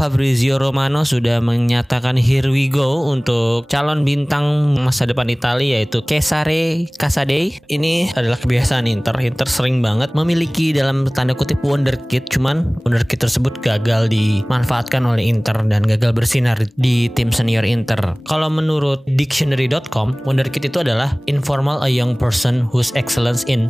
Fabrizio Romano sudah menyatakan here we go untuk calon bintang masa depan Italia yaitu Cesare Casadei. Ini adalah kebiasaan Inter. Inter sering banget memiliki dalam tanda kutip wonderkid, cuman wonderkid tersebut gagal dimanfaatkan oleh Inter dan gagal bersinar di tim senior Inter. Kalau menurut dictionary.com, wonderkid itu adalah informal a young person whose excellence in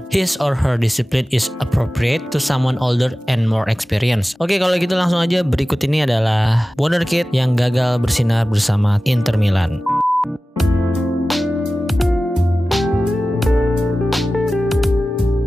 his or her discipline is appropriate to someone older and more experienced. Oke, kalau gitu langsung aja berikut ini adalah wonderkid yang gagal bersinar bersama Inter Milan.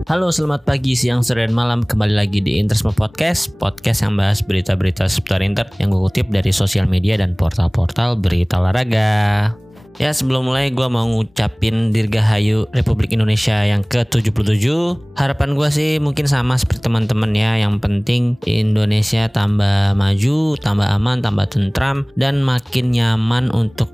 Halo, selamat pagi, siang, sore, dan malam. Kembali lagi di Interisme Podcast, podcast yang bahas berita-berita seputar Inter yang gue kutip dari sosial media dan portal-portal berita olahraga. Ya sebelum mulai gue mau ngucapin Dirgahayu Republik Indonesia yang ke-77 Harapan gue sih mungkin sama seperti teman-teman ya Yang penting Indonesia tambah maju, tambah aman, tambah tentram Dan makin nyaman untuk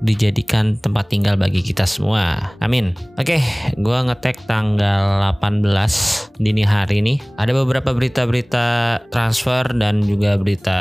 dijadikan tempat tinggal bagi kita semua. Amin. Oke gue ngetek tanggal 18 dini hari ini. Ada beberapa berita-berita transfer dan juga berita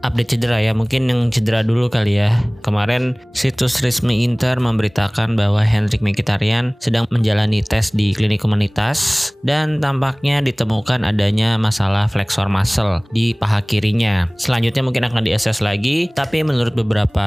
update cedera ya. Mungkin yang cedera dulu kali ya. Kemarin situs resmi Inter memberitakan bahwa Hendrik Mkhitaryan sedang menjalani tes di klinik komunitas dan tampaknya ditemukan adanya masalah flexor muscle di paha kirinya. Selanjutnya mungkin akan diakses lagi, tapi menurut beberapa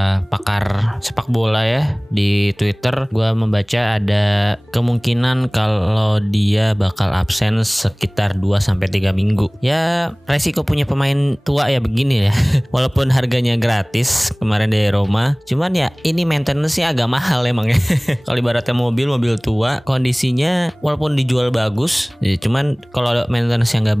pakar sepak bola ya di Twitter, gue membaca ada kemungkinan kalau dia bakal absen sekitar 2 sampai 3 minggu. Ya, resiko punya pemain tua ya begini ya. Walaupun harganya gratis kemarin dari Roma, cuman ya ini maintenance-nya agak mahal emang ya. kalau ibaratnya mobil mobil tua kondisinya walaupun dijual bagus, ya cuman kalau maintenance yang nggak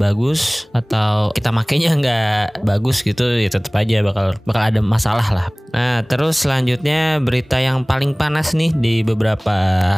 bagus atau kita makainya nggak bagus gitu ya tetap aja bakal bakal ada masalah lah. Nah terus selanjutnya berita yang paling panas nih di beberapa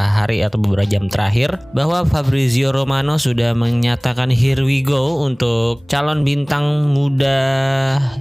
hari atau beberapa jam terakhir bahwa Fabrizio Romano sudah menyatakan here we go untuk calon bintang muda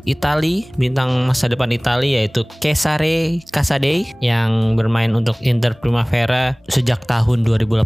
Itali, bintang masa depan Italia yaitu Cesare Casadei yang bermain untuk Inter Primavera sejak tahun 2018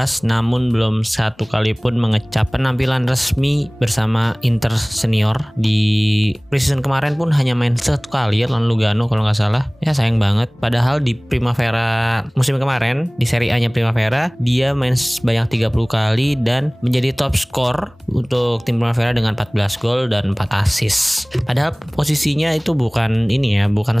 namun belum satu kali pun mengecap penampilan resmi bersama Inter senior. Di preseason kemarin pun hanya main satu kali ya lawan Lugano kalau nggak salah. Ya sayang banget. Padahal di Primavera musim kemarin di Serie A nya Primavera dia main sebanyak 30 kali dan menjadi top skor untuk tim Primavera dengan 14 gol dan 4 assist. Padahal posisinya itu bukan ini ya bukan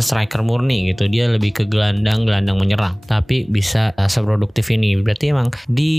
striker murni gitu. Dia lebih ke gelandang gelandang menyerang tapi bisa uh, seproduktif ini. Berarti emang di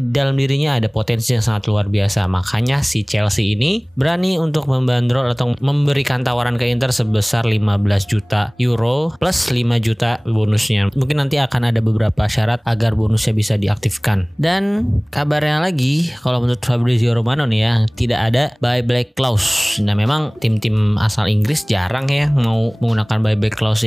dalam dirinya ada potensi yang sangat luar biasa. Makanya si Chelsea ini berani untuk membandrol atau memberikan tawaran ke Inter sebesar 15 juta euro plus 5 juta bonusnya. Mungkin nanti akan ada beberapa syarat agar bonusnya bisa diaktifkan. Dan kabarnya lagi kalau menurut Fabrizio Romano nih ya tidak ada buyback clause. Nah memang tim-tim asal Inggris jarang ya mau menggunakan buyback clause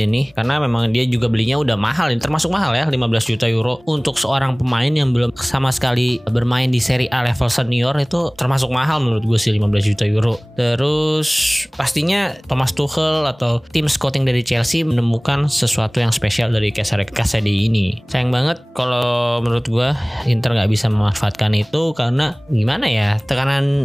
ini karena memang dia juga belinya udah mahal ini termasuk mahal ya 15 juta euro. Untuk seorang pemain yang belum sama sekali bermain di Serie A level senior itu termasuk mahal menurut gue sih 15 juta euro. Terus pastinya Thomas Tuchel atau tim scouting dari Chelsea menemukan sesuatu yang spesial dari Cesare Casadei ini. Sayang banget kalau menurut gue Inter nggak bisa memanfaatkan itu karena gimana ya tekanan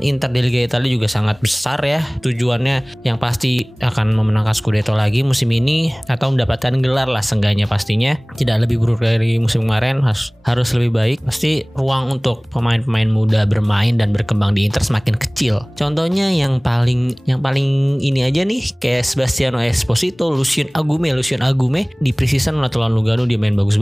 Inter di Liga Italia juga sangat besar ya. Tujuannya yang pasti akan memenangkan Scudetto lagi musim ini atau mendapatkan gelar lah seenggaknya pastinya. Tidak lebih buruk dari musim kemarin harus harus lebih baik. Pasti ruang untuk pemain-pemain muda bermain dan berkembang di Inter semakin kecil. Contohnya yang paling yang paling ini aja nih kayak Sebastiano Esposito Lucien Agume. Lucien Agume di preseason lawan Lugano dia main bagus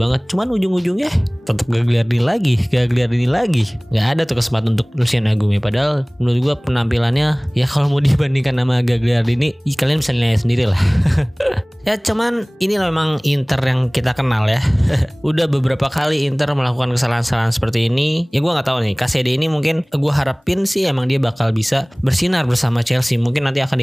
banget. Cuman ujung-ujungnya tetap Gagliardini lagi Gagliardini lagi. Nggak ada tuh kesempatan untuk Lucien Agume. Padahal menurut gua penampilannya ya kalau mau dibandingkan sama Gagliardini kalian bisa nilai sendiri lah ya cuman ini memang Inter yang kita kenal ya. Udah beberapa kali Inter melakukan kesalahan-kesalahan seperti ini. Ya gua nggak tahu nih KCD ini mungkin gua harapin sih emang dia bakal bisa bersinar bersama Chelsea. Mungkin nanti akan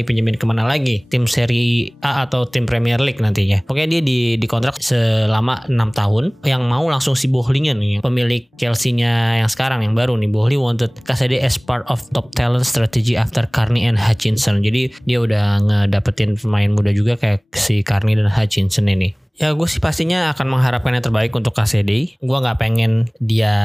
dipinjemin ke mana lagi? Tim Serie A atau tim Premier League nantinya. Pokoknya dia di dikontrak selama 6 tahun. Yang mau langsung si Bohlinya nih pemilik Chelsea-nya yang sekarang yang baru nih. Bohli wanted KCD as part of top talent strategy after Carney and Hutchinson. Jadi dia udah ngedapetin pemain muda juga kayak si Carney dan Hutchinson ini Ya gue sih pastinya akan mengharapkan yang terbaik untuk KCD. Gue nggak pengen dia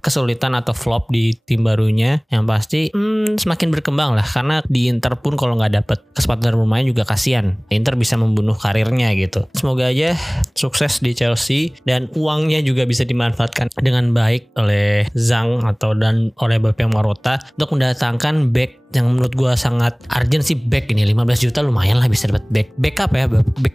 kesulitan atau flop di tim barunya. Yang pasti hmm, semakin berkembang lah. Karena di Inter pun kalau nggak dapet kesempatan bermain juga kasihan. Inter bisa membunuh karirnya gitu. Semoga aja sukses di Chelsea dan uangnya juga bisa dimanfaatkan dengan baik oleh Zhang atau dan oleh BP Marota untuk mendatangkan back yang menurut gue sangat urgent sih back ini. 15 juta lumayan lah bisa dapat back. Backup ya back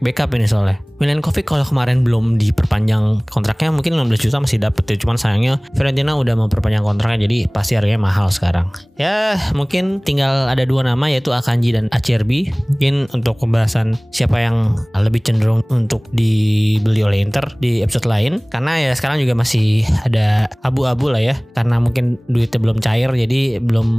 backup ini soalnya. Milenkovic kalau kemarin belum diperpanjang kontraknya mungkin 15 juta masih dapat ya. Cuman sayangnya Fiorentina udah memperpanjang kontraknya jadi pasti harganya mahal sekarang. Ya mungkin tinggal ada dua nama yaitu Akanji dan Acerbi. Mungkin untuk pembahasan siapa yang lebih cenderung untuk dibeli oleh Inter di episode lain. Karena ya sekarang juga masih ada abu-abu lah ya. Karena mungkin duitnya belum cair jadi belum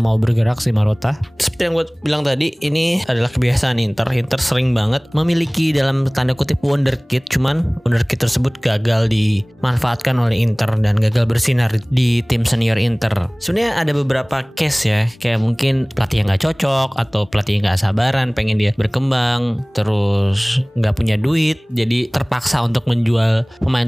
mau bergerak si Marotta seperti yang gue bilang tadi, ini adalah kebiasaan Inter. Inter sering banget memiliki dalam tanda kutip wonderkid, cuman wonderkid tersebut gagal dimanfaatkan oleh Inter dan gagal bersinar di tim senior Inter. Sebenarnya ada beberapa case ya, kayak mungkin pelatih yang nggak cocok atau pelatih yang nggak sabaran, pengen dia berkembang, terus nggak punya duit, jadi terpaksa untuk menjual pemain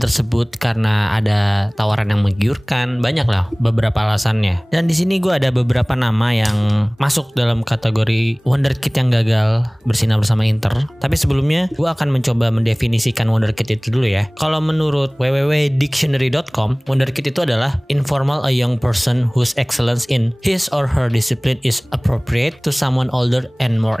tersebut karena ada tawaran yang menggiurkan. Banyak lah beberapa alasannya. Dan di sini gue ada beberapa nama yang masuk dalam kategori wonderkid yang gagal bersinar bersama Inter. Tapi sebelumnya gue akan mencoba mendefinisikan wonderkid itu dulu ya. Kalau menurut www.dictionary.com, wonderkid itu adalah informal a young person whose excellence in his or her discipline is appropriate to someone older and more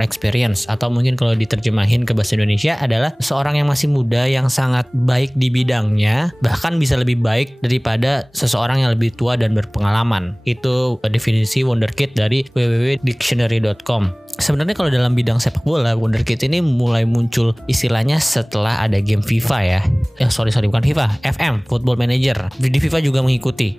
experienced. Atau mungkin kalau diterjemahin ke bahasa Indonesia adalah seorang yang masih muda yang sangat baik di bidangnya, bahkan bisa lebih baik daripada seseorang yang lebih tua dan berpengalaman. Itu definisi wonderkid dari www dictionary.com Sebenarnya kalau dalam bidang sepak bola, Wonderkid ini mulai muncul istilahnya setelah ada game FIFA ya. Ya sorry sorry bukan FIFA, FM Football Manager. Di FIFA juga mengikuti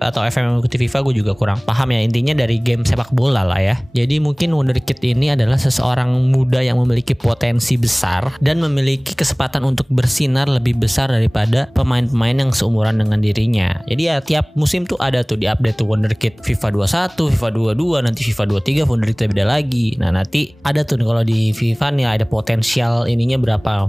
atau FM mengikuti FIFA gue juga kurang paham ya intinya dari game sepak bola lah ya. Jadi mungkin Wonderkid ini adalah seseorang muda yang memiliki potensi besar dan memiliki kesempatan untuk bersinar lebih besar daripada pemain-pemain yang seumuran dengan dirinya. Jadi ya tiap musim tuh ada tuh di update tuh Wonderkid FIFA 21, FIFA 22, nanti FIFA 23 Wonderkid beda lagi. Nah nanti ada tuh kalau di FIFA nih ada potensial ininya berapa,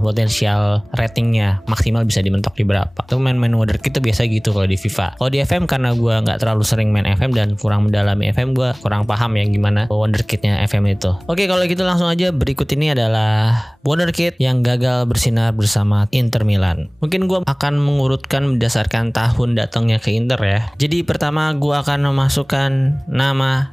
potensial ratingnya maksimal bisa dimentok di berapa. Itu main-main water kita biasa gitu kalau di FIFA. Kalau di FM karena gue nggak terlalu sering main FM dan kurang mendalami FM, gue kurang paham ya gimana wonderkidnya FM itu. Oke kalau gitu langsung aja berikut ini adalah wonderkid yang gagal bersinar bersama Inter Milan. Mungkin gue akan mengurutkan berdasarkan tahun datangnya ke Inter ya. Jadi pertama gue akan memasukkan nama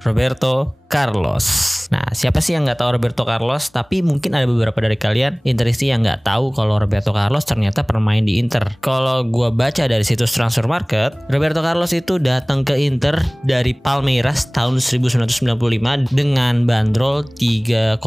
Roberto Carlos. Nah, siapa sih yang nggak tahu Roberto Carlos? Tapi mungkin ada beberapa dari kalian Interisti yang nggak tahu kalau Roberto Carlos ternyata bermain di Inter. Kalau gue baca dari situs Transfer Market, Roberto Carlos itu datang ke Inter dari Palmeiras tahun 1995 dengan bandrol 3,5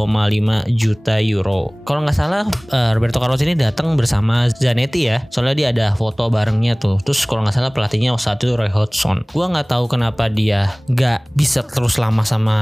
juta euro. Kalau nggak salah, uh, Roberto Carlos ini datang bersama Zanetti ya. Soalnya dia ada foto barengnya tuh. Terus kalau nggak salah pelatihnya saat itu Roy Hodgson. Gue nggak tahu kenapa dia nggak bisa terus lama sama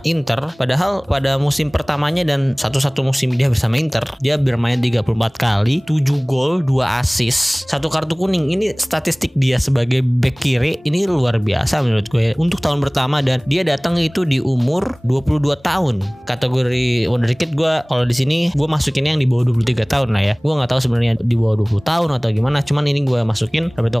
Inter Padahal pada musim pertamanya dan satu-satu musim dia bersama Inter, dia bermain 34 kali, 7 gol, 2 assist, satu kartu kuning. Ini statistik dia sebagai back kiri ini luar biasa menurut gue untuk tahun pertama dan dia datang itu di umur 22 tahun. Kategori wonderkid gue kalau di sini gue masukin yang di bawah 23 tahun lah ya. Gue nggak tahu sebenarnya di bawah 20 tahun atau gimana, cuman ini gue masukin Roberto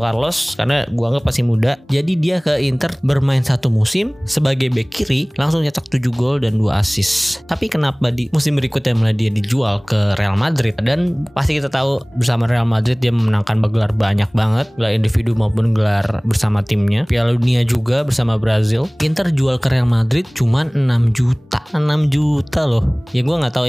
Carlos karena gue anggap masih muda. Jadi dia ke Inter bermain satu musim sebagai back kiri langsung nyetak 7 gol dan dan 2 assist. Tapi kenapa di musim berikutnya mulai dia dijual ke Real Madrid dan pasti kita tahu bersama Real Madrid dia memenangkan gelar banyak banget, gelar individu maupun gelar bersama timnya. Piala Dunia juga bersama Brazil. Inter jual ke Real Madrid cuma 6 juta. 6 juta loh. Ya gue nggak tahu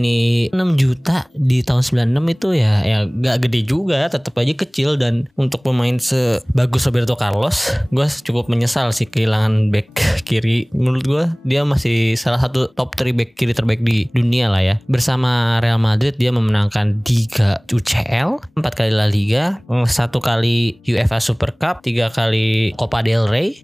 ini 6 juta di tahun 96 itu ya ya gak gede juga, tetap aja kecil dan untuk pemain sebagus Roberto Carlos, gue cukup menyesal sih kehilangan back kiri. Menurut gue dia masih salah satu top 3 back kiri terbaik di dunia lah ya. Bersama Real Madrid dia memenangkan 3 UCL, 4 kali La Liga, satu kali UEFA Super Cup, tiga kali Copa del Rey,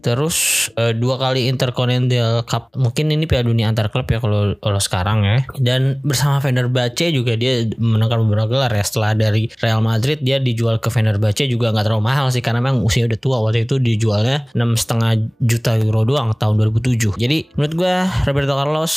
terus uh, dua kali Intercontinental Cup. Mungkin ini Piala Dunia antar klub ya kalau kalau sekarang ya. Dan bersama Fenerbahce juga dia menangkan beberapa gelar ya. Setelah dari Real Madrid dia dijual ke Fenerbahce juga nggak terlalu mahal sih karena memang usia udah tua waktu itu dijualnya enam setengah juta euro doang tahun 2007. Jadi menurut gue Roberto Carlos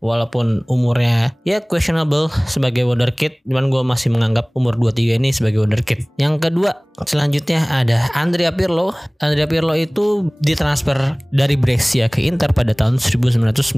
walaupun umurnya ya questionable sebagai wonderkid cuman gue masih menganggap umur 23 ini sebagai wonderkid yang kedua selanjutnya ada Andrea Pirlo. Andrea Pirlo itu ditransfer dari Brescia ke Inter pada tahun 1998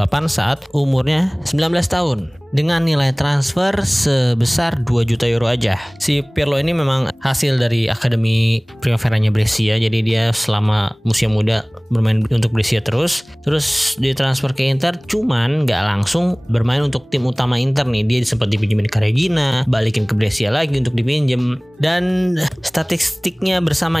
saat umurnya 19 tahun. Dengan nilai transfer sebesar 2 juta euro aja. Si Pirlo ini memang hasil dari akademi Primavera-nya Brescia, jadi dia selama musim muda bermain untuk Brescia terus, terus ditransfer ke Inter, cuman nggak langsung bermain untuk tim utama Inter nih. Dia sempat dipinjemin ke Regina, balikin ke Brescia lagi untuk dipinjem. Dan statistiknya bersama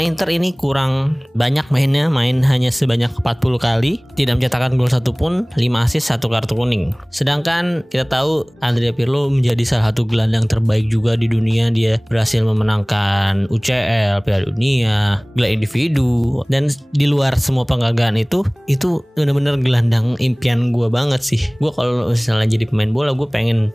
Inter ini kurang banyak mainnya, main hanya sebanyak 40 kali, tidak mencetakkan gol satu pun, 5 assist, satu kartu kuning. Sedangkan kita tahu Andrea Pirlo menjadi salah satu gelandang terbaik juga di dunia. Dia berhasil memenangkan UCL, Piala Dunia, gelar individu dan di luar semua penghargaan itu, itu benar-benar gelandang impian gue banget sih. Gue kalau misalnya jadi pemain bola, gue pengen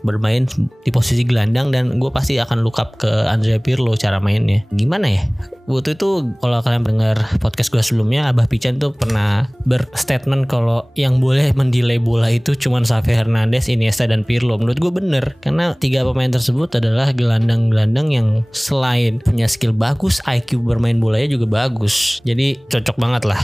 bermain di posisi gelandang dan gue pasti akan look up ke Andrea Pirlo cara mainnya. Gimana ya? Waktu itu kalau kalian dengar podcast gue sebelumnya Abah Pican tuh pernah berstatement kalau yang boleh mendelay bola itu cuma Xavi Hernandez, Iniesta dan Pirlo. Menurut gue bener karena tiga pemain tersebut adalah gelandang-gelandang yang selain punya skill bagus, IQ bermain bolanya juga bagus. Jadi cocok banget lah.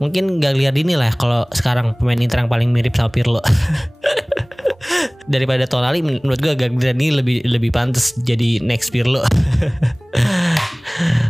Mungkin gak lihat ini lah kalau sekarang pemain Inter yang paling mirip sama Pirlo. daripada Tonali menurut gue Gagliardini lebih lebih pantas jadi next Pirlo.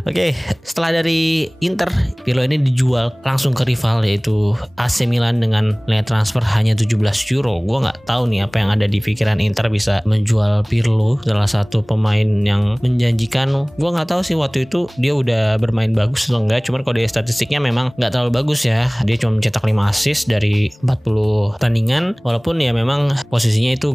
Oke, okay, setelah dari Inter, Pirlo ini dijual langsung ke rival yaitu AC Milan dengan nilai transfer hanya 17 euro. Gue nggak tahu nih apa yang ada di pikiran Inter bisa menjual Pirlo, salah satu pemain yang menjanjikan. Gue nggak tahu sih waktu itu dia udah bermain bagus atau enggak. Cuman kalau dari statistiknya memang nggak terlalu bagus ya. Dia cuma mencetak 5 assist dari 40 tandingan, walaupun ya memang posisinya itu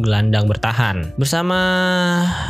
gelandang bertahan. Bersama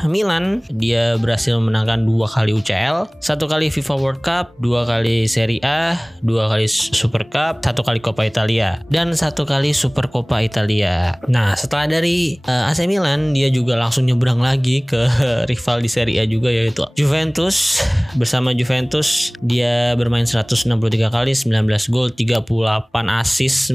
Milan, dia berhasil menangkan dua kali UCL, satu kali FIFA World Cup, dua kali Serie A, dua kali Super Cup, satu kali Coppa Italia, dan satu kali Super Coppa Italia. Nah, setelah dari uh, AC Milan, dia juga langsung nyebrang lagi ke rival di Serie A juga yaitu Juventus. Bersama Juventus, dia bermain 163 kali, 19 gol, 38 assist,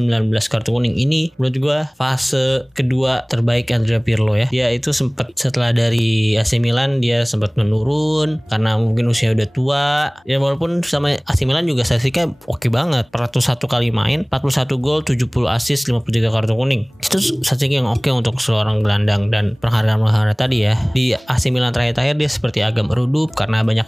19 kartu kuning. Ini menurut gua fase kedua terbaik Andrea Pirlo ya. Dia itu sempat setelah dari AC Milan dia sempat menurun karena mungkin usia udah tua. Ya walaupun sama AC Milan juga statistiknya oke banget. 401 kali main 41 gol 70 assist 53 kartu kuning. Itu statistik yang oke untuk seorang gelandang dan penghargaan-penghargaan tadi ya. Di AC Milan terakhir-terakhir dia seperti agak meredup karena banyak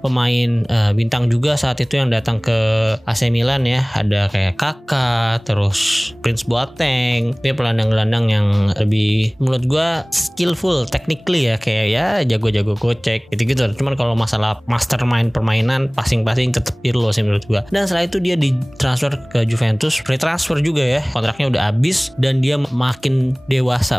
pemain uh, bintang juga saat itu yang datang ke AC Milan ya. Ada kayak Kakak terus Prince Boateng. Dia pelandang-gelandang yang lebih menurut gua skillful technically ya. Kayak ya jago-jago gocek gitu-gitu. Cuman kalau masalah mastermind permainan permainan passing-passing tetap Pirlo sih menurut gua. Dan setelah itu dia ditransfer ke Juventus, free transfer juga ya. Kontraknya udah habis dan dia makin dewasa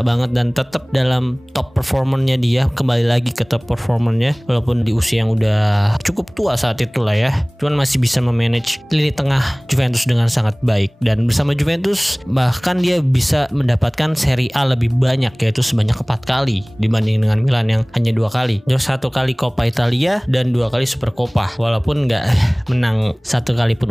banget dan tetap dalam top performernya dia kembali lagi ke top performernya walaupun di usia yang udah cukup tua saat itu lah ya. Cuman masih bisa memanage lini tengah Juventus dengan sangat baik dan bersama Juventus bahkan dia bisa mendapatkan Serie A lebih banyak yaitu sebanyak empat kali dibanding dengan Milan yang hanya dua kali. Terus satu kali Coppa Italia dan dua kali Super Coppa walaupun nggak menang satu kali pun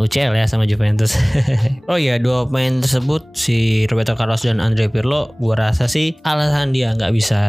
UCL ya sama Juventus. oh iya dua pemain tersebut si Roberto Carlos dan Andre Pirlo gua rasa sih alasan dia nggak bisa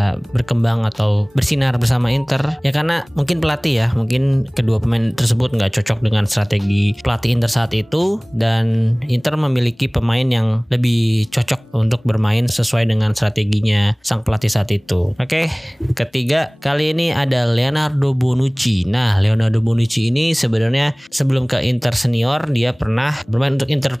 berkembang atau bersinar bersama Inter ya karena mungkin pelatih ya mungkin kedua pemain tersebut nggak cocok dengan strategi pelatih Inter saat itu dan Inter memiliki pemain yang lebih cocok untuk bermain sesuai dengan strateginya sang pelatih saat itu. Oke, ketiga kali ini ada Leonardo Bonucci. Nah, Leonardo Bonucci Bonucci ini sebenarnya sebelum ke Inter senior dia pernah bermain untuk Inter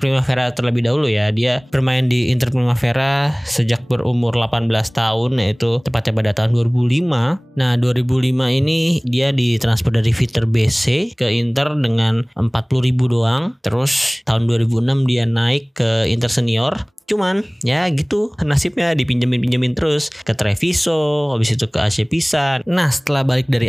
Primavera terlebih dahulu ya. Dia bermain di Inter Primavera sejak berumur 18 tahun yaitu tepatnya pada tahun 2005. Nah, 2005 ini dia ditransfer dari Viter BC ke Inter dengan 40 ribu doang. Terus tahun 2006 dia naik ke Inter senior Cuman ya gitu nasibnya dipinjemin-pinjemin terus ke Treviso, habis itu ke AC Pisa. Nah setelah balik dari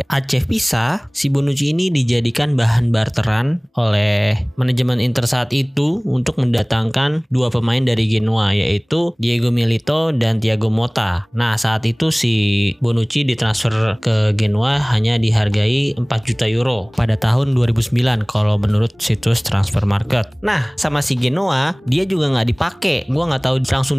AC Pisa, si Bonucci ini dijadikan bahan barteran oleh manajemen Inter saat itu untuk mendatangkan dua pemain dari Genoa yaitu Diego Milito dan Thiago Motta. Nah saat itu si Bonucci ditransfer ke Genoa hanya dihargai 4 juta euro pada tahun 2009 kalau menurut situs transfer market. Nah sama si Genoa dia juga nggak dipakai. Gua nggak tahu langsung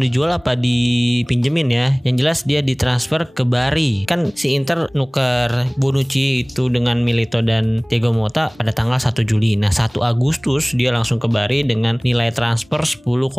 dijual apa dipinjemin ya. Yang jelas dia ditransfer ke Bari. Kan si Inter nuker Bonucci itu dengan Milito dan Thiago Motta pada tanggal 1 Juli. Nah 1 Agustus dia langsung ke Bari dengan nilai transfer 10,5.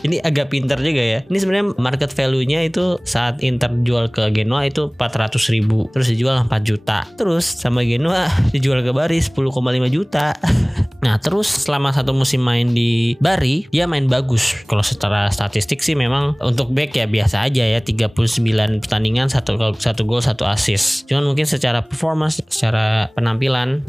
Ini agak pinter juga ya. Ini sebenarnya market value-nya itu saat Inter jual ke Genoa itu 400 ribu. Terus dijual 4 juta. Terus sama Genoa dijual ke Bari 10,5 juta. Nah terus selama satu musim main di Bari dia main bagus. Kalau secara statistik sih memang untuk back ya biasa aja ya 39 pertandingan satu satu gol satu assist. Cuman mungkin secara performance, secara penampilan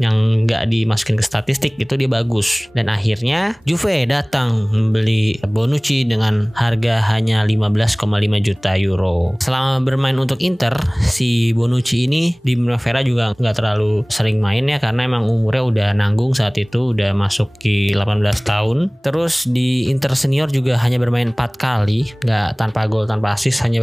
yang nggak dimasukin ke statistik itu dia bagus. Dan akhirnya Juve datang membeli Bonucci dengan harga hanya 15,5 juta euro. Selama bermain untuk Inter si Bonucci ini di Primavera juga nggak terlalu sering main ya karena emang umurnya udah nanggung saat itu udah masuk di 18 tahun. Terus di Inter Senior juga hanya bermain 4 kali, nggak tanpa gol tanpa assist, hanya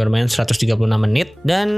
bermain 136 menit. Dan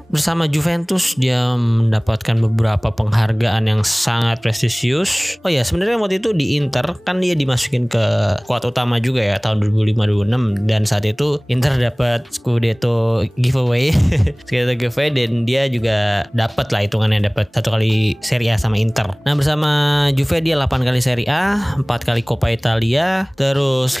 bersama Juventus dia mendapatkan beberapa penghargaan yang sangat prestisius. Oh ya sebenarnya waktu itu di Inter kan dia dimasukin ke kuat utama juga ya tahun 2005-2006 dan saat itu Inter dapat Scudetto giveaway, Scudetto giveaway dan dia juga dapat lah hitungannya dapat satu kali Serie A sama Inter. Nah bersama Juve dia 8 kali Serie A, 4 kali Coppa Italia, terus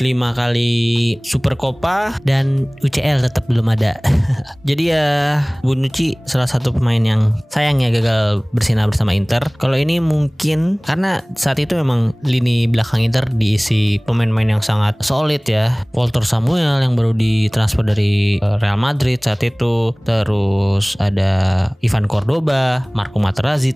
5 kali Super Coppa dan UCL tetap belum ada. Jadi ya Bonucci salah satu pemain yang sayangnya gagal bersinar bersama Inter. Kalau ini mungkin karena saat itu memang lini belakang Inter diisi pemain-pemain yang sangat solid ya. Walter Samuel yang baru ditransfer dari eh, Real Madrid saat itu, terus ada Ivan Cordoba, Marco Materazzi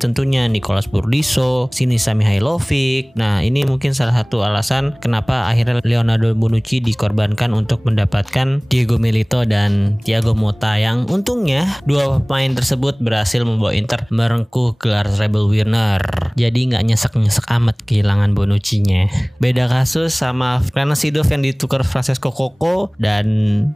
tentunya, Nicolas Burdiso, Sinisa Mihailovic, Nah ini mungkin salah satu alasan kenapa akhirnya Leonardo Bonucci dikorbankan untuk mendapatkan Diego Milito dan Thiago Motta yang untungnya dua pemain tersebut berhasil membawa Inter merengkuh gelar Rebel Winner. Jadi nggak nyesek-nyesek amat kehilangan Bonucci-nya. Beda kasus sama Fran Sidov yang ditukar Francesco Coco dan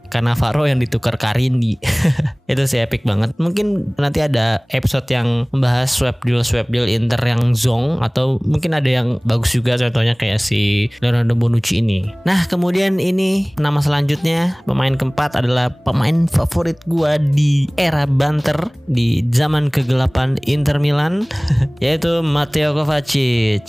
Cannavaro yang ditukar Karindi. Itu sih epic banget. Mungkin nanti ada episode yang membahas swap deal swap deal Inter yang zong atau mungkin ada yang bagus juga contohnya kayak si Leonardo Bonucci ini. Nah kemudian ini nama selanjutnya pemain keempat adalah pemain favorit gua di era banter di zaman kegelapan Inter Milan yaitu Matteo Kovacic.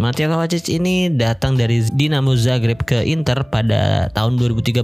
Matteo Kovacic ini datang dari Dinamo Zagreb ke Inter pada tahun 2013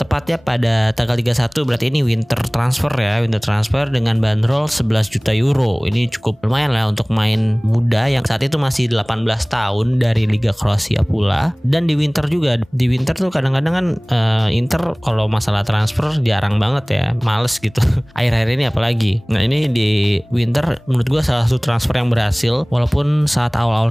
tepatnya pada tanggal 31 berarti ini winter transfer ya winter transfer dengan bandrol 11 juta euro. Ini cukup lumayan lah untuk main muda yang saat itu masih 18 tahun tahun dari Liga Kroasia pula. Dan di winter juga di winter tuh kadang-kadang kan uh, Inter kalau masalah transfer jarang banget ya males gitu. Akhir-akhir ini apalagi? Nah ini di winter menurut gue salah satu transfer yang berhasil walaupun saat awal-awal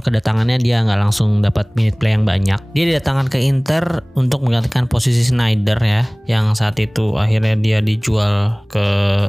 kedatangannya dia nggak langsung dapat minute play yang banyak. Dia didatangkan ke Inter untuk menggantikan posisi Snyder ya yang saat itu akhirnya dia dijual ke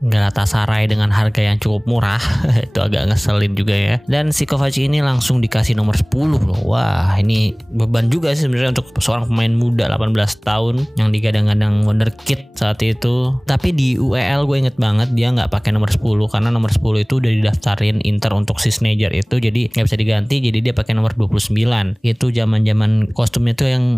Galatasaray dengan harga yang cukup murah. Itu agak ngeselin juga ya. Dan si Kovacic ini langsung dikasih nomor 10 loh. Wah, ini beban juga sih sebenarnya untuk seorang pemain muda 18 tahun yang digadang-gadang wonderkid saat itu. Tapi di UEL gue inget banget dia nggak pakai nomor 10 karena nomor 10 itu udah didaftarin Inter untuk si Sneijder itu jadi nggak bisa diganti jadi dia pakai nomor 29. Itu zaman-zaman kostumnya tuh yang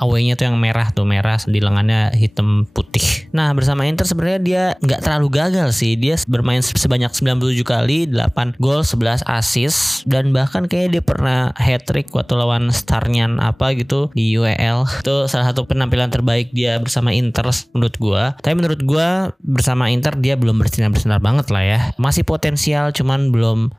away-nya tuh yang merah tuh merah di lengannya hitam putih. Nah, bersama Inter sebenarnya dia nggak terlalu gagal sih. Dia bermain sebanyak 97 kali, 8 gol, 11 assist dan bahkan kayaknya dia pernah hat trick waktu lawan Starnyan apa gitu di UEL itu salah satu penampilan terbaik dia bersama Inter menurut gua. Tapi menurut gua bersama Inter dia belum bersinar-bersinar banget lah ya. Masih potensial cuman belum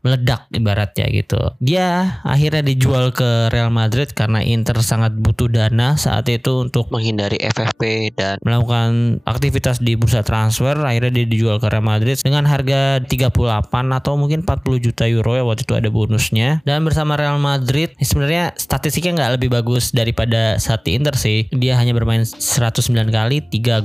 meledak ibaratnya gitu. Dia akhirnya dijual ke Real Madrid karena Inter sangat butuh dana saat itu untuk menghindari FFP dan melakukan aktivitas di bursa transfer. Akhirnya dia dijual ke Real Madrid dengan harga 38 atau mungkin 40 juta euro ya waktu itu ada bonusnya. Dan bersama Real Madrid sebenarnya statistiknya nggak lebih bagus daripada saat di Inter sih. Dia hanya bermain 109 kali, 3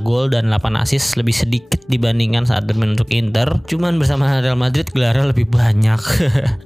gol dan 8 assist lebih sedikit dibandingkan saat bermain untuk Inter. Cuman bersama Real Madrid gelarnya lebih banyak.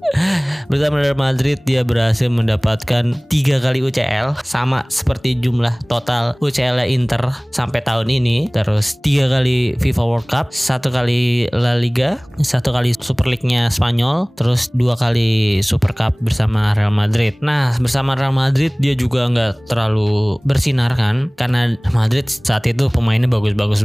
bersama Real Madrid dia berhasil mendapatkan tiga kali UCL sama seperti jumlah total UCL Inter sampai tahun ini. Terus tiga kali FIFA World Cup, satu kali La Liga, satu kali Super League-nya Spanyol, terus dua kali Super Cup bersama Real Madrid. Nah bersama Real Madrid dia juga nggak terlalu bersinar kan karena Madrid saat itu pemainnya bagus-bagus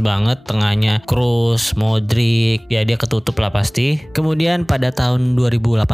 banget, tengahnya Kroos, Modric, ya dia ketutup lah pasti. Kemudian pada tahun 2018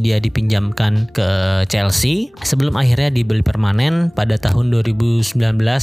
dia dipinjamkan ke Chelsea sebelum akhirnya dibeli permanen pada tahun 2019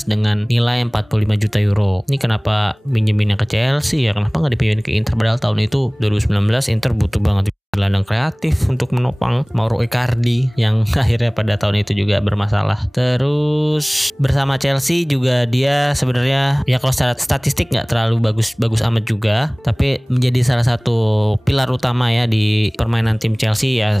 dengan nilai 45 juta euro. Ini kenapa minjeminnya ke Chelsea ya? Kenapa nggak dipinjemin ke Inter padahal tahun itu 2019 Inter butuh banget gelandang kreatif untuk menopang Mauro Icardi yang akhirnya pada tahun itu juga bermasalah. Terus bersama Chelsea juga dia sebenarnya ya kalau secara statistik nggak terlalu bagus bagus amat juga, tapi menjadi salah satu pilar utama ya di permainan tim Chelsea ya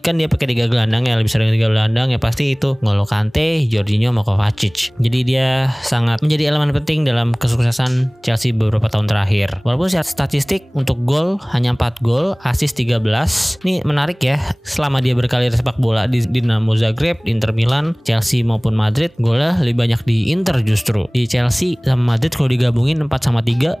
kan dia pakai tiga gelandang ya lebih sering tiga gelandang ya pasti itu Ngolo Kante, Jorginho, sama Kovacic. Jadi dia sangat menjadi elemen penting dalam kesuksesan Chelsea beberapa tahun terakhir. Walaupun secara statistik untuk gol hanya 4 gol, assist 13, ini menarik ya. Selama dia berkarir sepak bola di Dinamo Zagreb, Inter Milan, Chelsea maupun Madrid, golnya lebih banyak di Inter justru. Di Chelsea sama Madrid kalau digabungin 4 sama 3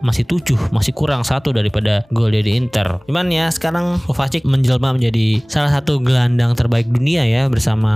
masih 7, masih kurang satu daripada gol dia di Inter. Cuman ya sekarang Kovacic menjelma menjadi salah satu gelandang terbaik dunia ya bersama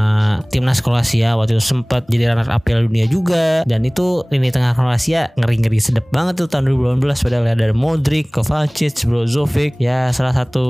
timnas Kroasia waktu itu sempat jadi runner up Piala Dunia juga dan itu lini tengah Kroasia ngeri-ngeri sedep banget tuh tahun 2018 padahal ada Modric, Kovacic, Brozovic ya salah satu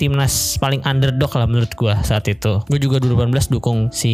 timnas paling underdog lah menurut gue saat itu. Gue juga 2018 dukung si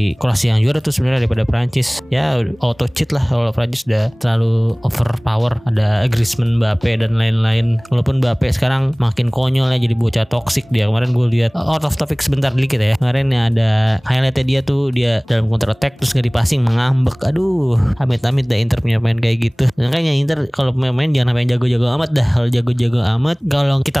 Kroasia yang juara tuh sebenarnya daripada Prancis. Ya auto cheat lah kalau Prancis udah terlalu overpower. Ada Griezmann, Mbappe dan lain-lain. Walaupun Mbappe sekarang makin konyol ya jadi bocah toxic dia. Kemarin gue lihat out of topic sebentar dikit ya. Kemarin ya ada highlightnya dia tuh dia dalam counter attack terus nggak dipasing mengambek. Aduh, amit-amit dah Inter punya main kayak gitu. Makanya Inter kalau main-main jangan sampai jago-jago amat dah. Kalau jago-jago amat kalau kita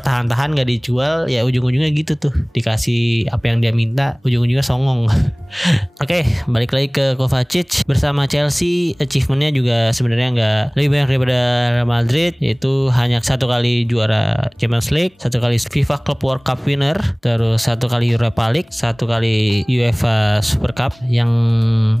tahan-tahan nggak dijual ya ujung ujung-ujungnya gitu tuh. Dikasih apa yang dia minta ujung-ujungnya songong. Oke okay, balik lagi ke Kovacic bersama Chelsea. Achievementnya juga sebenarnya nggak lebih banyak daripada Real Madrid yaitu hanya satu kali juara Champions League satu kali FIFA Club World Cup winner terus satu kali Europa League satu kali UEFA Super Cup. Yang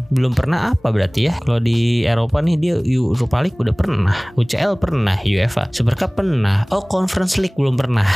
belum pernah apa berarti ya? Kalau di Eropa nih dia Europa League udah pernah UCL pernah UEFA Super Cup pernah oh Conference League belum pernah.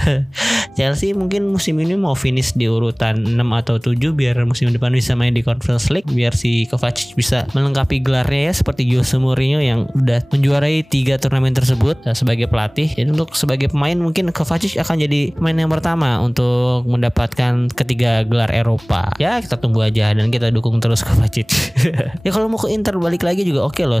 Chelsea mungkin musim ini mau finish di urutan 6 atau 7 biar musim depan bisa main di Conference League biar si Kovacic bisa melengkapi gelarnya ya seperti Jose Mourinho yang udah menjuarai tiga turnamen tersebut uh, sebagai pelatih. Jadi untuk sebagai pemain mungkin Kovacic akan jadi pemain yang pertama untuk mendapatkan ketiga gelar Eropa. Ya kita tunggu aja dan kita dukung terus Kovacic. ya kalau mau ke Inter balik lagi juga oke okay loh.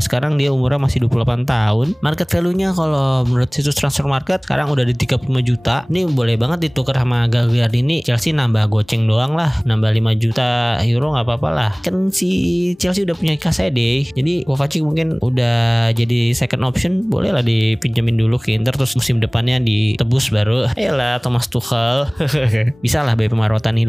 Sekarang dia umurnya masih 28 tahun. Market value-nya kalau menurut situs transfer market sekarang udah di 35 juta. Ini boleh banget ditukar sama Gagliardini Chelsea nambah goceng doang lah. Nambah 5 juta euro nggak apa-apa lah. Kan si Chelsea udah punya KCD jadi Kovacic mungkin udah jadi second option boleh lah dipinjemin dulu ke Inter terus musim depannya ditebus baru. Lah Thomas Tuchel. Bisa lah BP Marotani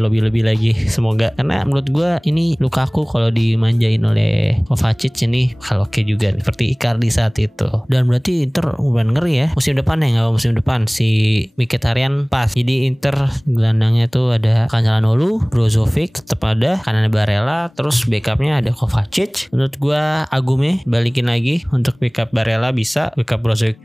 lebih-lebih lagi semoga. Karena menurut gue ini Lukaku kalau dimanjain oleh Kovacic ini kalau oke juga seperti Icardi saat itu. Dan berarti Inter udah ngeri ya musim depan ya nggak musim depan. Si Mkhitaryan pas. Jadi Inter gelandangnya tuh ada Cancelanolu, Brozovic, tetap ada kanan Barella, terus backupnya ada Kovacic. Menurut gua Agume balikin lagi untuk backup Barella bisa, backup Brozovic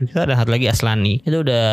bisa, dan satu lagi Aslani. Itu udah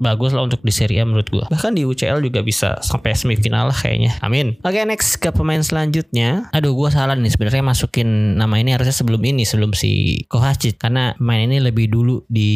bagus lah untuk di Serie A menurut gua. Bahkan di UCL juga bisa sampai semifinal lah kayaknya. Amin. Oke, okay, next ke pemain selanjutnya. Aduh, gua salah nih sebenarnya masukin nama ini harusnya sebelum ini, sebelum si Kovacic karena main ini lebih dulu di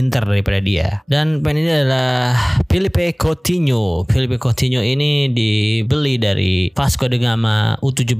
Inter daripada dia. Dan pemain ini adalah Felipe Coutinho Felipe Coutinho ini dibeli dari Vasco da Gama U17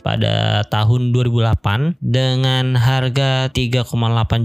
pada tahun 2008 dengan harga 3,8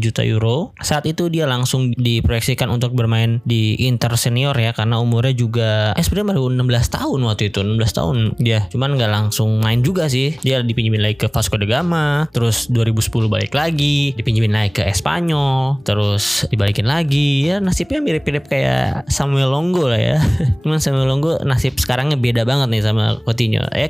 juta euro. Saat itu dia langsung diproyeksikan untuk bermain di Inter senior ya karena umurnya juga eh sebenarnya baru 16 tahun waktu itu 16 tahun. Dia cuman nggak langsung main juga sih. Dia dipinjemin lagi ke Vasco da Gama terus 2010 balik lagi dipinjemin lagi ke Espanyol terus dibalikin lagi. Ya nasibnya mirip-mirip kayak Samuel Longo lah ya Cuman Samuel Longo nasib sekarangnya beda banget nih sama Coutinho. Eh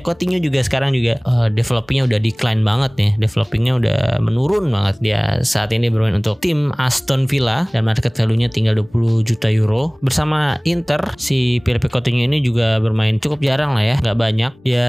Coutinho juga sekarang juga uh, developingnya udah decline banget nih. Developingnya udah menurun banget dia saat ini bermain untuk tim Aston Villa dan market value-nya tinggal 20 juta euro. Bersama Inter si Philippe Coutinho ini juga bermain cukup jarang lah ya, nggak banyak. Dia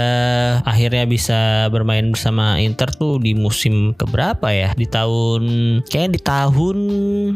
akhirnya bisa bermain bersama Inter tuh di musim keberapa ya? Di tahun kayak di tahun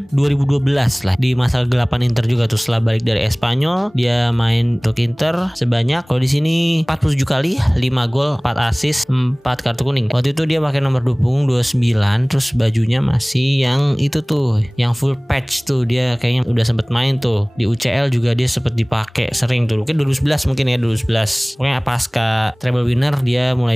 2012 lah di masa gelapan Inter juga tuh setelah balik dari Espanyol dia main untuk Inter sebanyak kalau di sini 47 kali 5 gol 4 assist 4 kartu kuning. Waktu itu dia pakai nomor 2 punggung 29 terus bajunya masih yang itu tuh yang full patch tuh. Dia kayaknya udah sempet main tuh. Di UCL juga dia sempet dipakai sering tuh. Mungkin 2011 mungkin ya 2011 pokoknya pasca treble winner dia mulai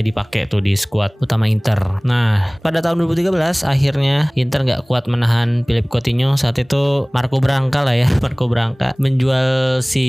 dipakai tuh di squad utama Inter. Nah pada tahun 2013 akhirnya Inter nggak kuat menahan Philip Coutinho. Saat itu Marco Branca lah ya Marco Branca menjual si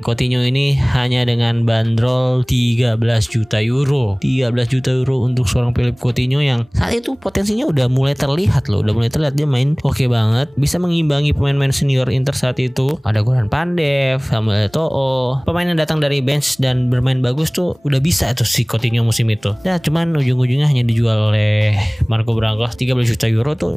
Coutinho ini hanya dengan bandrol 13 juta euro. 13 juta euro untuk seorang Philip Coutinho yang saat itu potensinya udah mulai terlihat loh. Udah mulai terlihat dia main oke okay banget. Bisa mengimbangi pemain-pemain senior Inter saat itu. Ada Goran Pandev Samuel Eto'o. Pemain yang datang dari bench dan bermain bagus tuh udah bisa tuh si Coutinho musim itu. Nah cuman ujung-ujungnya hanya dijual oleh Marco Branca 13 juta euro tuh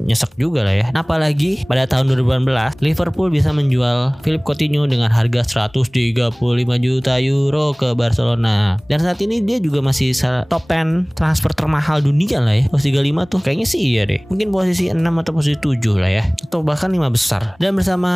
nyesek juga lah ya. Apalagi pada tahun 2018 Liverpool bisa menjual Philip Coutinho dengan harga 135 juta euro ke Barcelona. Dan saat ini dia juga masih top 10 transfer termahal dunia lah ya. Posisi 35 tuh kayaknya sih iya deh. Mungkin posisi 6 atau posisi 7 lah ya. Atau bahkan 5 besar. Dan bersama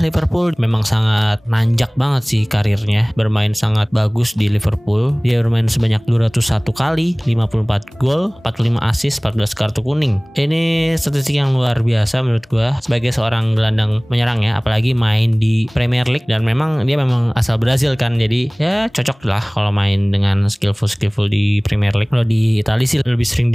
Liverpool memang sangat nanjak banget sih karirnya. Bermain sangat bagus di Liverpool. Dia bermain sebanyak 201 kali, 54 gol, 45 assist, 14 kartu kuning. Ini statistik yang luar biasa menurut gua sebagai seorang gelandang menyerang ya, apalagi main di Premier League dan memang dia memang asal Brazil kan. Jadi ya cocok lah kalau main dengan skillful skillful di Premier League. Kalau di Italia sih lebih sering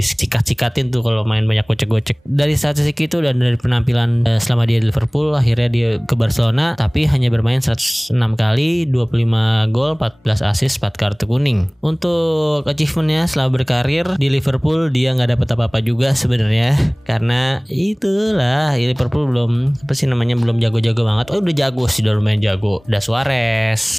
disikat-sikatin tuh kalau main banyak gocek-gocek. Dari statistik itu dan dari penampilan eh, selama dia di Liverpool akhirnya dia ke Barcelona tapi hanya bermain 106 kali, 25 gol, 14 assist, 4 kartu kuning. Untuk achievementnya setelah berkarir di Liverpool dia nggak dapat apa-apa juga sebenarnya karena itulah Liverpool belum apa sih namanya belum jago-jago banget. Oh udah jago sih udah lumayan jago. Udah Suarez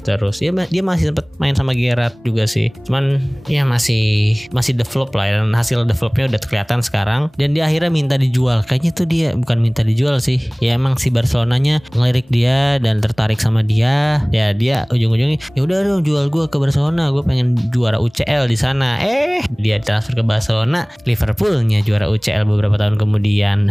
terus ya dia masih sempat main sama Gerrard juga sih. Cuman ya masih masih develop lah ya, dan hasil developnya udah kelihatan sekarang dan dia akhirnya minta dijual. Kayaknya tuh dia bukan minta dijual sih. Ya emang si Barcelonanya ngelirik dia dan tertarik sama dia. Ya dia ujung-ujungnya ya udah dong jual gue ke Barcelona. Gue pengen juara UCL di sana. Eh dia transfer ke Barcelona. Liverpoolnya juara UCL beberapa tahun kemudian.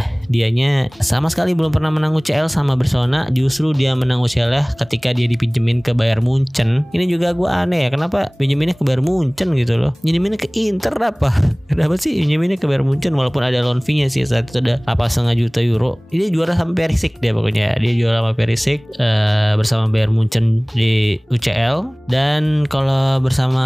Dianya sama sekali belum pernah menang UCL sama Barcelona. Justru dia menang UCL ya ketika dia dipinjemin ke Bayern Munchen. Ini juga gue aneh ya. Kenapa pinjeminnya ke Bayern Munchen gitu loh. Pinjeminnya ke Inter apa? Kenapa sih pinjeminnya ke Bayern Munchen walaupun ada loan fee-nya sih saat itu ada apa setengah juta euro. Ini juara sama Perisic dia pokoknya. Dia juara sama Perisic uh, bersama Bayern Munchen di UCL dan kalau bersama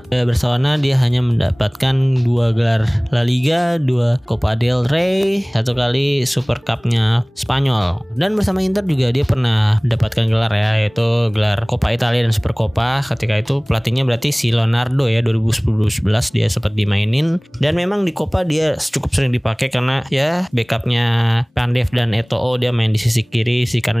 uh, Barcelona dia hanya mendapatkan dua gelar La Liga, dua Copa del Rey, satu kali Super Cup-nya Spanyol. Dan bersama Inter juga dia pernah mendapatkan gelar ya yaitu gelar Copa Italia dan Super Copa. Ketika itu pelatihnya berarti si Leonardo ya 2010-2011 dia sempat dimainin dan memang di Copa dia cukup sering dipakai karena ya backupnya Pandev dan Eto'o dia main di sisi kiri si kanan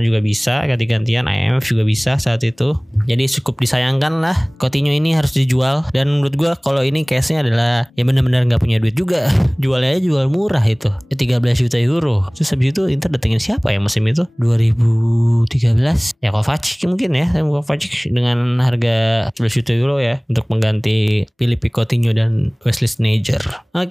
juga bisa ganti-gantian IMF juga bisa saat itu. Jadi cukup disayangkan lah Coutinho ini harus dijual dan menurut gua kalau ini case-nya adalah ya benar-benar nggak punya duit juga. Jualnya aja jual murah itu. Ya 13 juta euro. Terus habis itu Inter datengin siapa ya musim itu? 2013. Ya Kovacic mungkin ya. Kovacic dengan harga 11 juta euro ya untuk mengganti Filipe Coutinho dan Wesley Sneijder. Oke,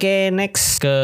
okay, next ke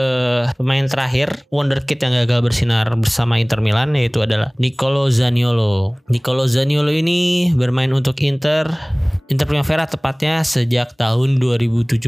pemain terakhir wonderkid yang gagal bersinar bersama Inter Milan yaitu adalah Nicolo Zaniolo. Nicolo Zaniolo ini bermain untuk Inter Inter Primavera tepatnya sejak tahun 2017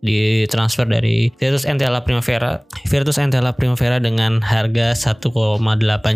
ditransfer dari Virtus Entella Primavera. Virtus Entella Primavera dengan harga 1,8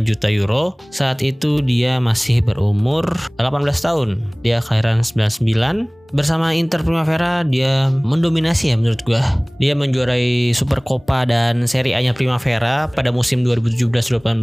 juta euro. Saat itu dia masih berumur 18 tahun. Dia kelahiran 99 bersama Inter Primavera dia mendominasi ya menurut gua. Dia menjuarai Super Copa dan Serie A-nya Primavera pada musim 2017-18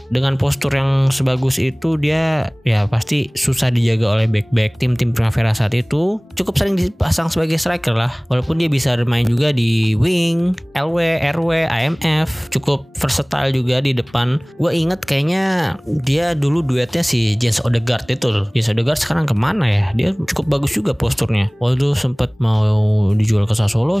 dengan postur yang sebagus itu dia ya pasti susah dijaga oleh back-back tim-tim Primavera saat itu. Cukup sering dipasang sebagai striker lah. Walaupun dia bisa bermain juga di wing, LW, RW, AMF, cukup versatile juga di depan. Gue inget kayaknya dia dulu duetnya si Jens Odegaard itu loh. Jens Odegaard sekarang ke mana ya? Dia cukup bagus juga posturnya. Waktu sempet mau dijual ke Sassuolo,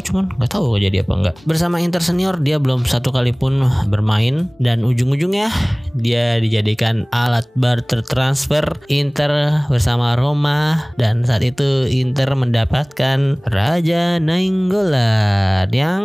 cuman nggak tahu jadi apa enggak. Bersama Inter senior dia belum satu kali pun bermain dan ujung-ujungnya dia dijadikan alat barter transfer Inter bersama Roma dan saat itu Inter mendapatkan Raja Nainggolan yang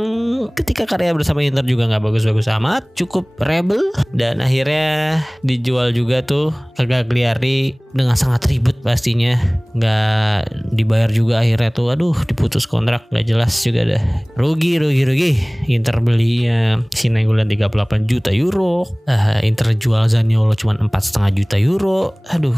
ketika karya bersama Inter juga nggak bagus-bagus amat, cukup rebel dan akhirnya dijual juga tuh ke Gagliardini dengan sangat ribet pastinya nggak dibayar juga akhirnya tuh aduh diputus kontrak nggak jelas juga dah. Rugi rugi rugi. Inter beli ya si Nainggolan 38 juta euro. Uh, Inter jual Zaniolo cuma empat setengah juta euro. Aduh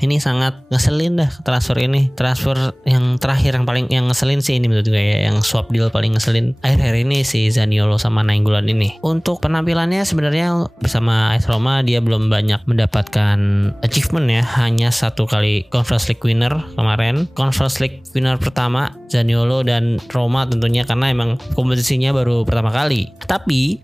ini sangat ngeselin dah transfer ini. Transfer yang terakhir yang paling yang ngeselin sih ini menurut gue ya yang swap deal paling ngeselin akhir-akhir ini si Zaniolo sama Nainggolan ini. Untuk penampilannya sebenarnya bersama AS Roma dia belum banyak mendapatkan achievement ya. Hanya satu kali Conference League winner kemarin. Conference League winner pertama Zaniolo dan Roma tentunya karena emang kompetisinya baru pertama kali. Tapi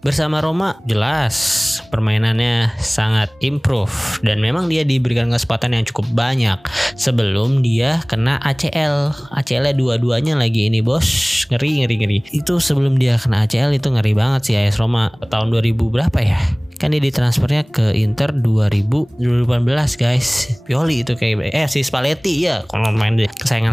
bersama Roma jelas permainannya sangat improve dan memang dia diberikan kesempatan yang cukup banyak sebelum dia kena ACL. ACL dua-duanya lagi ini bos. Ngeri ngeri ngeri. Itu sebelum dia kena ACL itu ngeri banget sih AS Roma tahun 2000 berapa ya? Kan dia ditransfernya ke Inter 2000 2018 guys. Pioli itu kayak eh si Spalletti ya kalau main deh kesayangan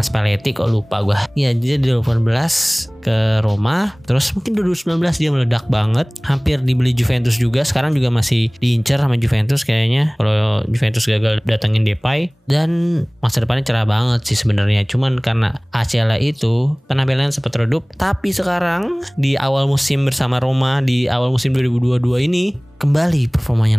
Spalletti kok lupa gua. Ya jadi 2018 ke Roma. Terus mungkin 2019 dia meledak banget. Hampir dibeli Juventus juga. Sekarang juga masih diincar sama Juventus kayaknya. Kalau Juventus gagal datengin Depay. Dan masa depannya cerah banget sih sebenarnya. Cuman karena ACL itu penampilannya sempat redup. Tapi sekarang di awal musim bersama Roma di awal musim 2022 ini kembali performanya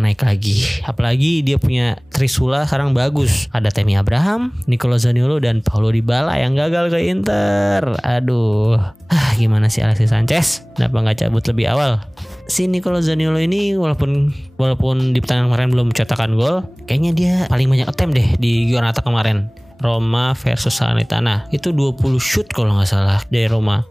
naik lagi. Apalagi dia punya Trisula sekarang bagus. Ada Temi Abraham, Nicolo Zaniolo dan Paulo Dybala yang gagal ke Inter. Aduh, ah gimana sih Alexis Sanchez? Kenapa nggak cabut lebih awal? Si Nicolo Zaniolo ini walaupun walaupun di pertandingan kemarin belum mencetakkan gol, kayaknya dia paling banyak attempt deh di Giornata kemarin. Roma versus Salernitana itu 20 shoot kalau nggak salah dari Roma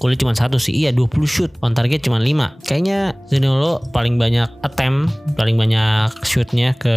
golnya cuma satu sih. Iya 20 shoot. On target cuma 5 kayaknya Zaniolo paling banyak attempt paling banyak shootnya ke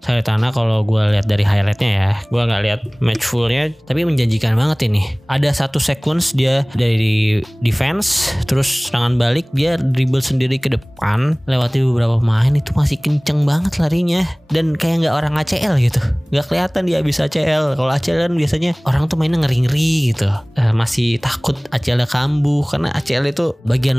Salernitana kalau gue lihat dari highlightnya ya. Gue nggak lihat match fullnya tapi menjanjikan banget ini. Ada satu sequence dia dari defense terus tangan balik dia dribble sendiri ke depan lewati beberapa pemain itu masih kenceng banget larinya. Dan kayak nggak orang ACL gitu. Nggak kelihatan dia bisa ACL kalau ACL kan biasanya orang tuh mainnya ngeri-ngeri gitu. Uh, masih takut ACL kambuh karena ACL itu bagian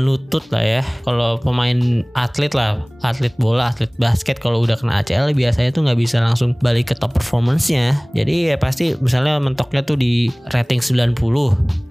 lutut lah ya. Kalau pemain atlet lah atlet bola atlet basket kalau udah kena ACL biasanya tuh nggak bisa langsung balik ke top performance-nya. Jadi ya pasti misalnya mentoknya tuh di rating 90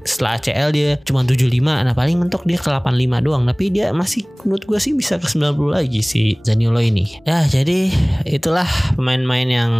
setelah ACL dia cuma 75 nah paling mentok dia ke 85 doang. Tapi dia masih menurut gue sih bisa ke 90 lagi si Zaniolo ini. Ya jadi itulah pemain-pemain yang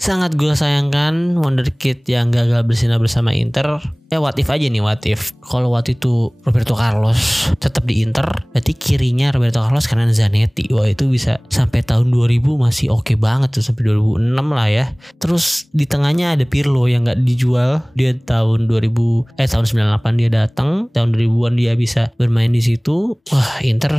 sangat gue sayangkan. Wonderkid yang gagal bersinar bersama Inter ya what if aja nih what if. Kalau waktu itu Roberto Carlos tetap di Inter berarti kirinya Roberto Carlos karena Zanetti. Wah itu bisa sampai tahun 2000 masih oke okay banget tuh sampai 2006 lah ya. Terus di tengahnya ada Pirlo yang nggak dijual. Dia tahun 2000 eh tahun 98 dia datang tahun 2000-an dia bisa bermain di situ. Wah Inter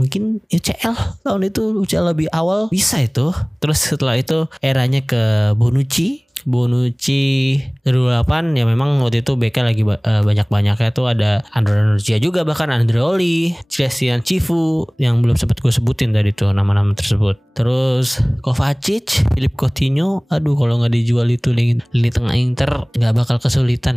mungkin UCL tahun itu UCL lebih awal bisa itu. Terus setelah itu eranya ke Bonucci Bonucci 2008 ya memang waktu itu BK lagi uh, banyak-banyaknya tuh ada Andrea Nurcia juga bahkan Andreoli, Christian Cifu yang belum sempat gue sebutin tadi tuh nama-nama tersebut. Terus Kovacic, Philip Coutinho, aduh kalau nggak dijual itu lini, lini tengah Inter nggak bakal kesulitan.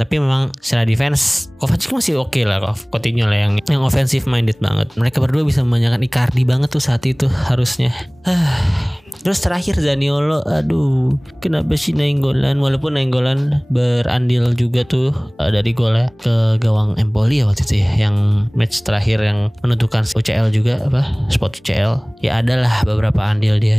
Tapi memang secara defense Kovacic masih oke okay lah Coutinho lah yang yang offensive minded banget. Mereka berdua bisa memanjakan Icardi banget tuh saat itu harusnya. Terus terakhir Zaniolo, aduh, kenapa sih Nainggolan? Walaupun Nainggolan berandil juga tuh uh, dari golnya ke gawang Empoli ya waktu itu ya, yang match terakhir yang menentukan UCL juga apa spot UCL. Ya adalah beberapa andil dia,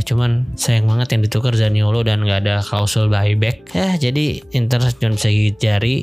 cuman sayang banget yang ditukar Zaniolo dan nggak ada klausul buyback. Ya jadi Inter cuma bisa gigit jari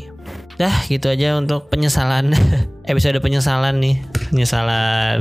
dah gitu aja untuk penyesalan episode penyesalan nih. Penyesalan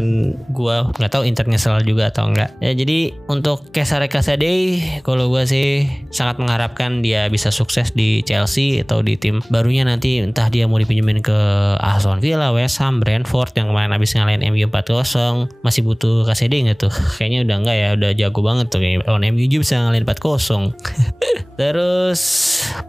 gua. Nggak tahu Inter nyesal juga atau enggak ya jadi untuk Kesare Kasade kalau gua sih sangat mengharapkan dia bisa sukses di Chelsea atau di tim barunya nanti. Entah dia mau dipinjemin ke Aston Villa, West Ham, Brentford yang kemarin habis ngalahin MU 4-0 masih butuh Kasade nggak tuh? Kayaknya udah enggak ya udah jago banget tuh. Kayak lawan MU juga bisa ngalahin 4-0 terus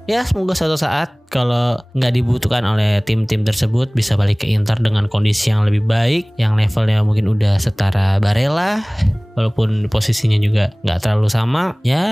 ya semoga suatu saat kalau nggak dibutuhkan oleh tim-tim tersebut bisa balik ke Inter dengan kondisi yang lebih baik yang levelnya mungkin udah setara Barella walaupun posisinya juga nggak terlalu sama ya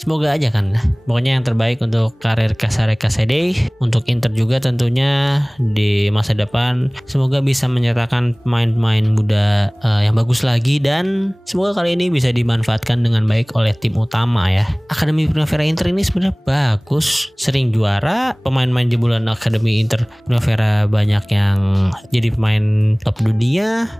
semoga aja kan. Pokoknya yang terbaik untuk karir Casare Casede untuk Inter juga tentunya di masa depan. Semoga bisa menyertakan pemain-pemain muda uh, yang bagus lagi dan semoga kali ini bisa dimanfaatkan dengan baik oleh tim utama ya. Akademi Primavera Inter ini sebenarnya bagus sering juara. Pemain-pemain jebolan Akademi Inter Primavera banyak yang jadi pemain top dunia.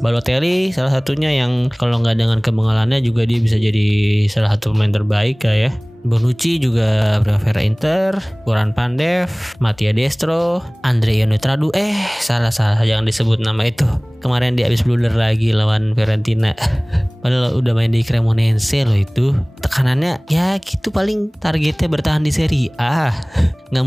Balotelli salah satunya yang kalau nggak dengan kemengalannya juga dia bisa jadi salah satu pemain terbaik ya Bonucci juga Primavera Inter, Goran Pandev, Mattia Destro, Andrea Netradu. Eh, salah-salah jangan disebut nama itu. Kemarin dia habis blunder lagi lawan Fiorentina. Padahal udah main di Cremonense loh itu. Tekanannya ya gitu paling targetnya bertahan di Serie A. Nggak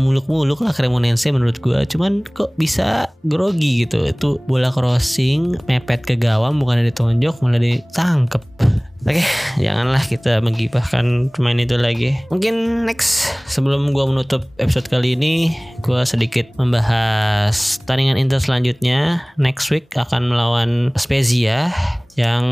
muluk-muluk lah Cremonense menurut gua. Cuman kok bisa grogi gitu. Itu bola crossing mepet ke gawang bukan ditonjok malah ditangkep. Oke, janganlah kita menggibahkan pemain itu lagi. Mungkin next sebelum gua menutup episode kali ini, gua sedikit membahas tandingan Inter selanjutnya. Next week akan melawan Spezia yang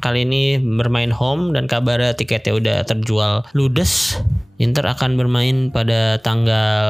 kali ini bermain home dan kabarnya tiketnya udah terjual ludes. Inter akan bermain pada tanggal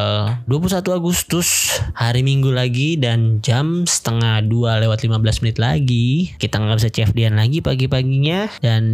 21 Agustus hari Minggu lagi dan jam setengah dua lewat 15 menit lagi. Kita nggak bisa CFD lagi pagi-paginya. Dan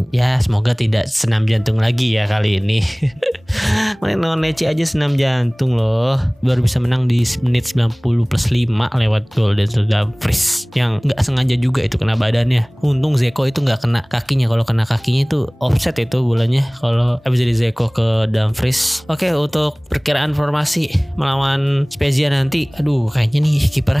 ya semoga tidak senam jantung lagi ya kali ini. Main lawan Lece aja senam jantung loh. Baru bisa menang di menit 90 plus 5 lewat gol dan Dumfries. Yang nggak sengaja juga itu kena badannya untung Zeko itu nggak kena kakinya kalau kena kakinya itu offset itu bulannya kalau habis dari Zeko ke Dumfries. Oke, untuk perkiraan formasi melawan Spezia nanti, aduh kayaknya nih kiper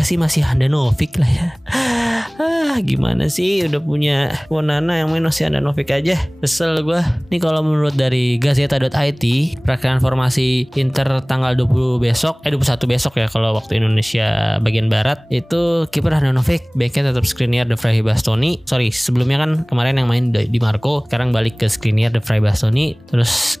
sih masih Handanovic lah ya. ah, gimana sih udah punya Wonana yang main masih Handanovic aja. Kesel gue. Nih kalau menurut dari Gazeta.it, perkiraan formasi Inter tanggal 20 besok, eh 21 besok ya kalau waktu Indonesia bagian barat itu kiper Handanovic, backnya tetap Skriniar De Vrij Bastoni. Sorry, sebelumnya kan kemarin yang main di Marco, sekarang balik ke Skriniar De Vrij Bastoni. Terus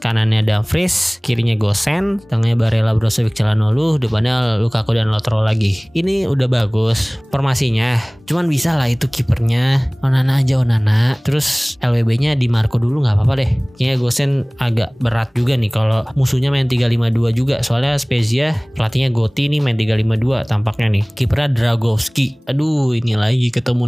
kanannya Dumfries, kirinya Gosen, tengahnya Barella Brozovic Calhanoglu, depannya Lukaku dan Lautaro lagi. Ini udah bagus formasinya. Cuman bisa lah itu kipernya Onana aja Onana. Terus LWB-nya di Marco dulu nggak apa-apa deh. Kayaknya Gosen agak berat juga nih kalau musuhnya main 352 juga. Soalnya Spezia pelatihnya Gotti nih main 352 tampaknya nih. Kipernya Dragowski. Aduh, ini lagi ketemu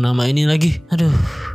nama ini lagi. Aduh,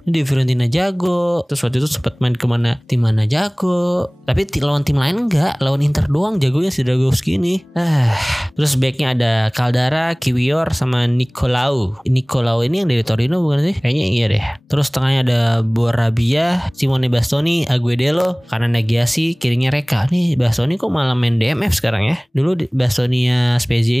ini di Fiorentina jago. Terus waktu itu sempat main ke mana tim mana jago. Tapi lawan tim lain enggak. Lawan Inter doang jagonya si Dragowski ini. Ah terus backnya ada Caldara Kiwior sama Nicolau. Nicolau ini yang dari Torino bukan sih? Kayaknya iya deh. Terus tengahnya ada Borabia Simone Bastoni Aguedelo karena Negiasi kirinya Reka. Nih Bastoni kok malah main DMF sekarang ya? Dulu Bastonia Spezia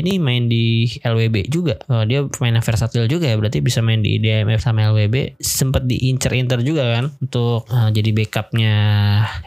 ini main di LWB juga. Oh, dia main versatil juga ya. Berarti bisa main di DMF sama LWB sempat diincer Inter juga kan untuk uh, jadi backupnya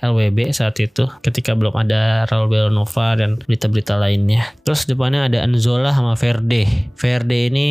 LWB saat itu ketika belum ada Raul Belnova dan berita-berita lainnya. Terus depannya ada Anzola sama Verde. Verde ini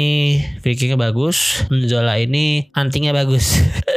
free bagus, Anzola ini antingnya bagus.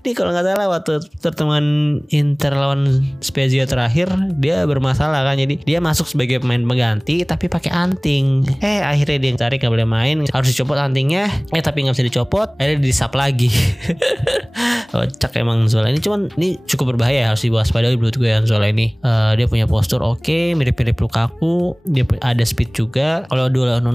Ini kalau nggak salah waktu pertemuan Inter lawan Spezia terakhir dia bermasalah kan jadi dia masuk sebagai pemain pengganti tapi pakai anting. Eh akhirnya dia tarik nggak boleh main harus dicopot antingnya. Eh tapi nggak bisa dicopot akhirnya disap lagi. Kocak emang Zola ini cuman ini cukup berbahaya harus diwaspadai menurut gue yang Zola ini. Uh, dia punya postur oke okay, mirip-mirip Lukaku dia ada speed juga. Kalau dua lawan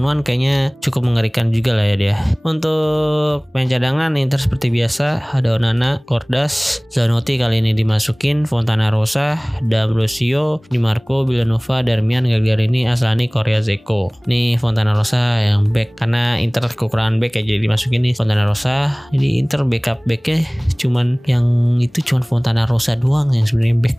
one kayaknya cukup mengerikan juga lah ya dia. Untuk main cadangan Inter seperti biasa ada Onana, Cordas, Zanotti kali ini dimasukin, Fontana Rosa, D'Ambrosio, Di Marco, Villanova, Darmian, Gagliardini, Aslani, Korea Zeko. Nih Fontana Rosa yang back karena Inter kekurangan back ya jadi dimasukin nih Fontana Rosa. Jadi Inter backup backnya cuman yang itu cuman Fontana Rosa doang yang sebenarnya back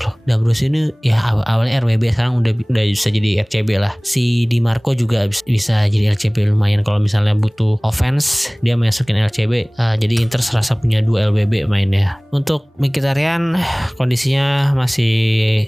loh. Dabros ini ya awal awalnya RWB sekarang udah udah bisa jadi RCB lah. Si Di Marco juga bisa jadi RCB lumayan kalau misalnya butuh offense dia masukin RCB. Uh, jadi Inter serasa punya dua LBB mainnya. Untuk Mkhitaryan kondisinya masih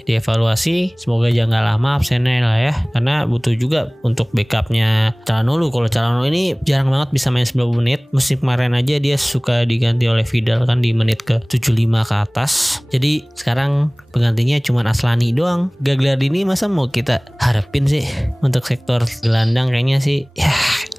dievaluasi. Semoga jangan lama absennya lah ya karena butuh juga untuk backupnya Calhanoglu. Kalau Calhanoglu ini jarang banget bisa main 90 menit. Musim kemarin aja dia suka diganti oleh Vidal kan di menit ke 75 ke atas. Jadi sekarang penggantinya cuma Aslani doang. Gagliardini masa mau kita harapin sih untuk sektor gelandang kayaknya sih ya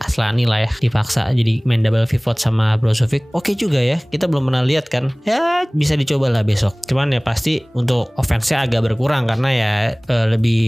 Aslani lah ya dipaksa jadi main double pivot sama Brozovic. Oke juga ya kita belum pernah lihat kan. Ya bisa dicoba lah besok. Cuman ya pasti untuk offense-nya agak berkurang karena ya e, lebih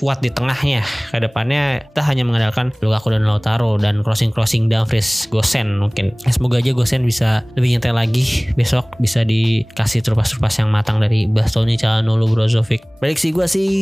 kuat di tengahnya. Ke depannya kita hanya mengandalkan Lukaku dan Lautaro dan crossing-crossing Dumfries Gosen mungkin. Ya, semoga aja Gosen bisa lebih nyetel lagi besok. Bisa dikasih terupas-terupas yang matang dari Bastoni Calhanoglu Brozovic. Prediksi gue sih.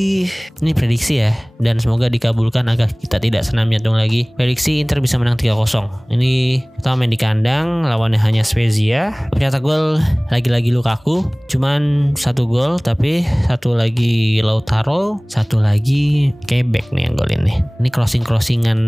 Ini prediksi ya dan semoga dikabulkan agar kita tidak senam jantung lagi. Prediksi Inter bisa menang 3-0. Ini pertama main di kandang, lawannya hanya Spezia. Pencetak gol lagi-lagi Lukaku, cuman satu gol tapi satu lagi Lautaro, satu lagi Quebec nih yang gol ini. Ini crossing-crossingan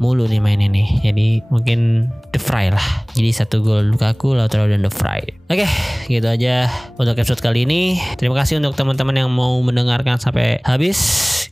mulu nih main ini. Jadi mungkin The Fry lah. Jadi satu gol Lukaku, Lautaro dan The Fry. Oke, gitu aja untuk episode kali ini. Terima kasih untuk teman-teman yang mau mendengarkan sampai habis.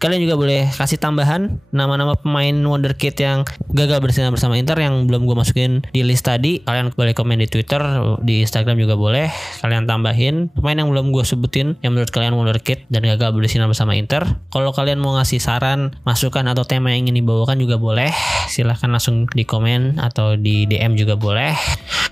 Kalian juga boleh kasih tambahan nama-nama pemain wonderkid yang gagal bersinar bersama Inter yang belum gue masukin di list tadi. Kalian boleh komen di Twitter, di Instagram juga boleh. Kalian tambahin pemain yang belum gue sebutin yang menurut kalian wonderkid dan gagal bersinar bersama Inter. Kalau kalian mau ngasih saran, masukan atau tema yang ingin dibawakan juga boleh. Silahkan langsung di komen atau di DM juga boleh.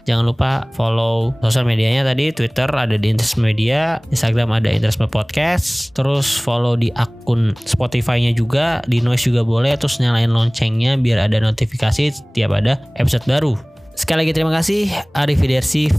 Jangan lupa follow sosial medianya tadi Twitter ada di Interest Media, Instagram ada Interest Podcast, terus follow di akun Spotify-nya juga, di Noise juga boleh, terus nyalain loncengnya biar ada notifikasi setiap ada episode baru. Sekali lagi terima kasih, Arif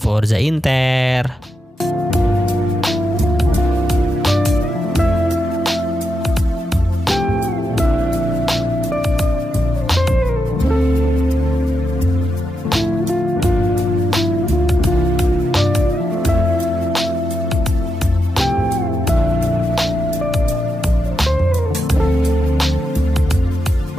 Forza Inter.